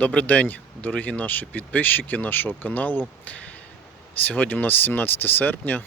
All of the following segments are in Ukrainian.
Добрий день, дорогі наші підписчики нашого каналу. Сьогодні у нас 17 серпня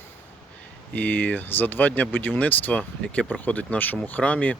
і за два дня будівництва, яке проходить в нашому храмі, е,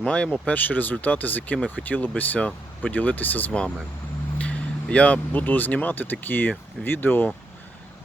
маємо перші результати, з якими хотілося б поділитися з вами. Я буду знімати такі відео,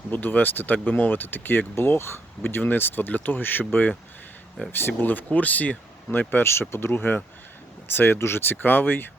буду вести, так би мовити, такий як блог будівництва для того, щоб е, всі були в курсі. Найперше, по-друге, це є дуже цікавий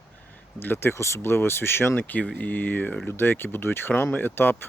для тих особливо священників і людей, які будують храми, етап,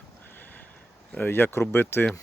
е, як робити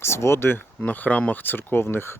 своди на храмах церковних.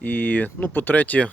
І, ну, по-третє,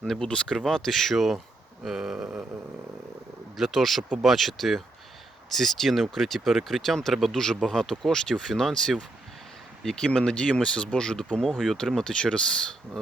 не буду скривати, що е, для того, щоб побачити ці стіни укриті перекриттям, треба дуже багато коштів, фінансів, які ми надіємося з Божою допомогою отримати через, е,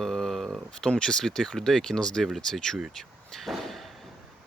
в тому числі тих людей, які нас дивляться і чують.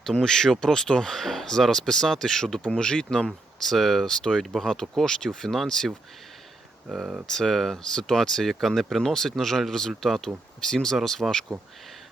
Тому що просто зараз писати, що допоможіть нам, це стоїть багато коштів, фінансів. Е, Це ситуація, яка не приносить, на жаль, результату. Всім зараз важко.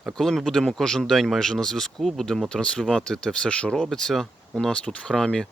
А коли ми будемо кожен день майже на зв'язку, будемо транслювати те все, що робиться у нас тут в храмі.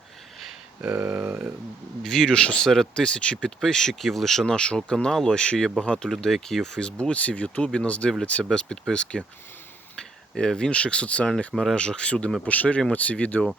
е, Вірю, що серед тисячі підписчиків лише нашого каналу, а ще є багато людей, які в Фейсбуці, в Ютубі нас дивляться без підписки. Е, В інших соціальних мережах всюди ми поширюємо ці відео,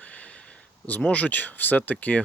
зможуть все-таки е,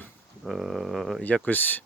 якось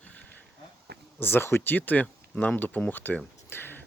захотіти нам допомогти.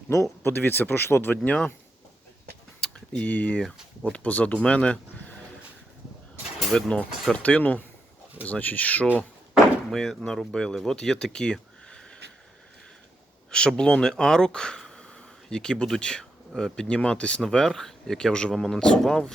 Ну, подивіться, пройшло два дня, і от позаду мене видно картину. Значить, що ми наробили. От є такі шаблони арок, які будуть підніматись наверх, як я вже вам анонсував.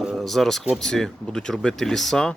Е, Зараз хлопці будуть робити ліса.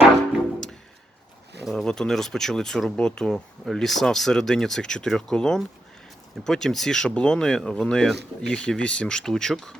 Е, От вони розпочали цю роботу ліса всередині цих чотирьох колон. І потім ці шаблони, вони, їх є 8 штучок.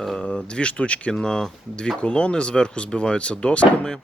Е, Дві штучки на дві колони, зверху збиваються досками.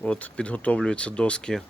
От, підготовлюються доски.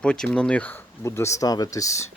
Потім на них буде ставитись е,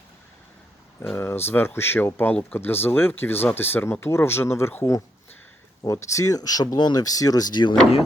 зверху ще опалубка для заливки, в'язатися арматура вже наверху. От, ці шаблони всі розділені.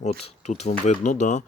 От тут вам видно, да.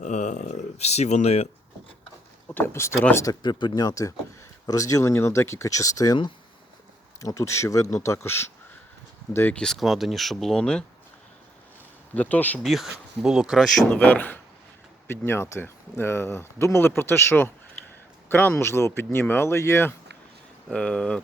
Е, всі вони, от я постараюсь так приподняти, розділені на декілька частин. Отут ще видно також деякі складені шаблони. Для того, щоб їх було краще наверх підняти. Е, Думали про те, що кран, можливо, підніме, але є е,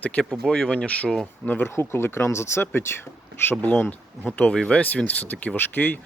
таке побоювання, що наверху, коли кран зацепить, шаблон готовий весь, він все-таки важкий.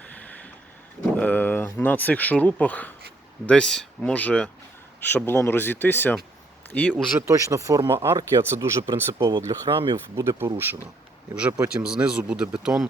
Е, На цих шурупах десь може шаблон розійтися, і вже точно форма арки, а це дуже принципово для храмів, буде порушена. І вже потім знизу буде бетон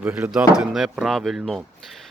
виглядати неправильно.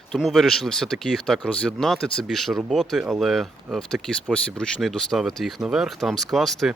Тому вирішили все-таки їх так роз'єднати, це більше роботи, але е, в такий спосіб ручний доставити їх наверх, там скласти,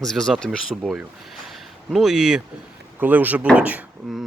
зв'язати між собою. Ну і коли вже будуть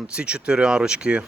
ці чотири арочки, е,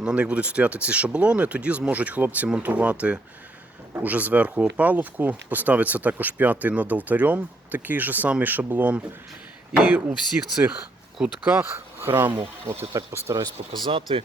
на них будуть стояти ці шаблони, тоді зможуть хлопці монтувати уже зверху опалубку. Поставиться також п'ятий над алтарем, такий же самий шаблон. І у всіх цих кутках храму, от я так постараюсь показати,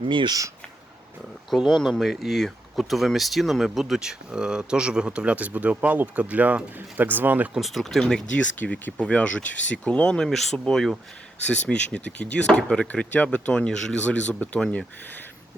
між е, колонами і кутовими стінами будуть е, теж виготовлятись буде опалубка для так званих конструктивних дисків, які пов'яжуть всі колони між собою, сейсмічні такі диски, перекриття бетонні, желі- залізобетонні,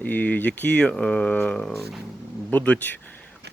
і які е, будуть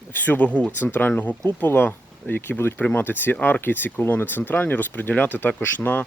всю вагу центрального купола, які будуть приймати ці арки, ці колони центральні, розподіляти також на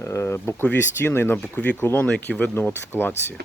е, бокові стіни і на бокові колони, які видно от в кладці.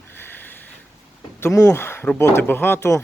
Тому роботи багато.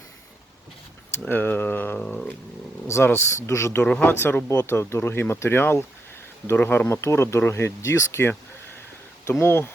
Е, Зараз дуже дорога ця робота, дорогий матеріал, дорога арматура, дорогі диски. Тому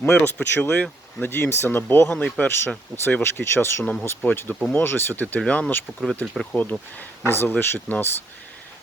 ми розпочали. Надіємося на Бога найперше у цей важкий час, що нам Господь допоможе. Святитель Іоанн, наш покровитель приходу, не залишить нас.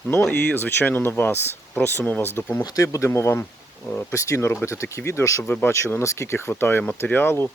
Ну і, звичайно, на вас. Просимо вас допомогти. Будемо вам е, постійно робити такі відео, щоб ви бачили, наскільки вистачає матеріалу.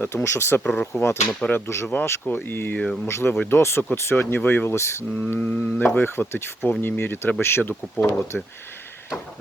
Е, Тому що все прорахувати наперед дуже важко і, е, можливо, й досок от сьогодні виявилось не вихватить в повній мірі, треба ще докуповувати.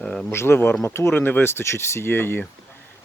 Е, Можливо, арматури не вистачить всієї.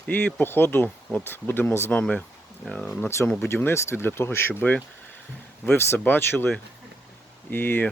І по ходу от, будемо з вами на цьому будівництві для того, щоб ви все бачили і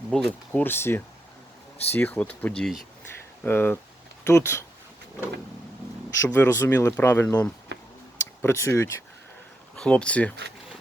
були в курсі всіх от подій. Е, Тут, е, щоб ви розуміли правильно, працюють хлопці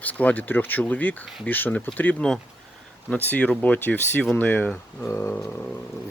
в складі трьох чоловік, більше не потрібно на цій роботі. Всі вони е,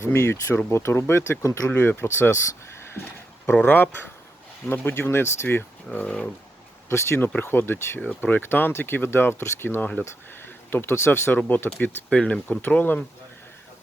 вміють цю роботу робити, контролює процес прораб на будівництві. Е, Постійно приходить е, проєктант, який веде авторський нагляд. Тобто ця вся робота під пильним контролем.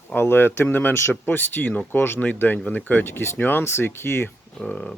Але тим не менше постійно, кожен день виникають якісь нюанси, які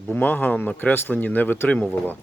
бумага на кресленні не витримувала.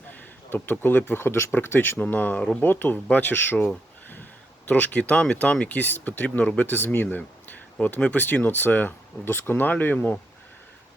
Тобто, коли б виходиш практично на роботу, бачиш, що трошки і там, і там якісь потрібно робити зміни. От ми постійно це вдосконалюємо.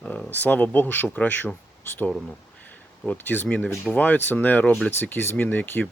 Е, Слава Богу, що в кращу сторону. От ті зміни відбуваються, не робляться якісь зміни, які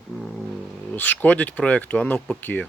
шкодять проекту, а навпаки.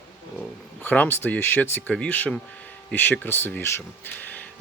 Храм стає ще цікавішим і ще красивішим.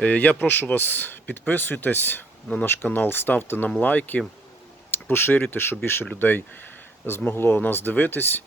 Е, Я прошу вас, підписуйтесь на наш канал, ставте нам лайки, поширюйте, щоб більше людей змогло нас дивитись.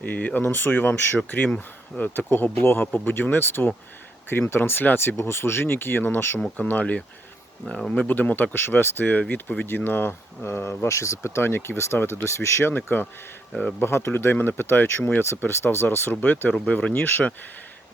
І анонсую вам, що крім е, такого блога по будівництву, крім трансляцій богослужінь, які є на нашому каналі, е, ми будемо також вести відповіді на е, ваші запитання, які ви ставите до священника. Багато людей мене питають, чому я це перестав зараз робити, робив раніше.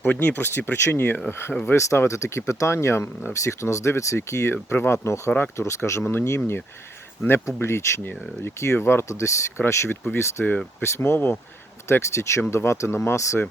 По одній простій причині ви ставите такі питання, всі, хто нас дивиться, які приватного характеру, скажімо, анонімні, не публічні, які варто десь краще відповісти письмово в тексті, чим давати на маси,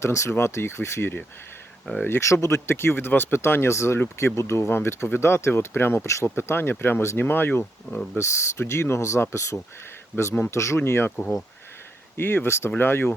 транслювати їх в ефірі. Е, Якщо будуть такі від вас питання, залюбки буду вам відповідати. От прямо прийшло питання, прямо знімаю, е, без студійного запису, без монтажу ніякого. І виставляю е,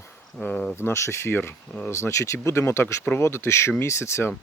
в наш ефір. Значить, і будемо також проводити щомісяця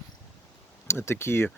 такі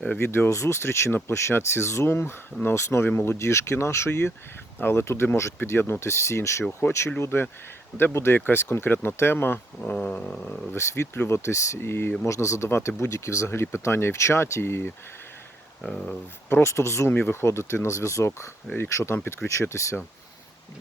відеозустрічі на площадці Zoom на основі молодіжки нашої, але туди можуть під'єднуватись всі інші охочі люди, де буде якась конкретна тема е, висвітлюватись, і можна задавати будь-які взагалі питання і в чаті, і е, просто в Zoom виходити на зв'язок, якщо там підключитися. Е,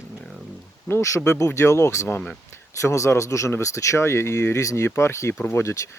Ну, щоб був діалог з вами. Цього зараз дуже не вистачає, і різні єпархії проводять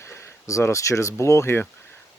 зараз через блоги.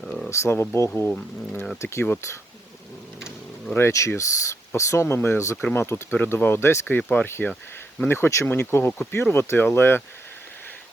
Е, Слава Богу, такі от речі з пасомами. Зокрема, тут передова Одеська єпархія. Ми не хочемо нікого копірувати, але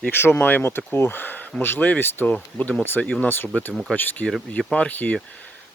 якщо маємо таку можливість, то будемо це і в нас робити в Мукачівській єпархії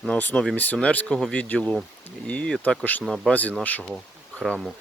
на основі місіонерського відділу і також на базі нашого храму.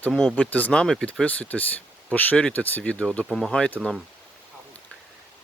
Тому будьте з нами, підписуйтесь, поширюйте це відео, допомагайте нам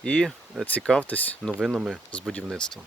і цікавтесь новинами з будівництва.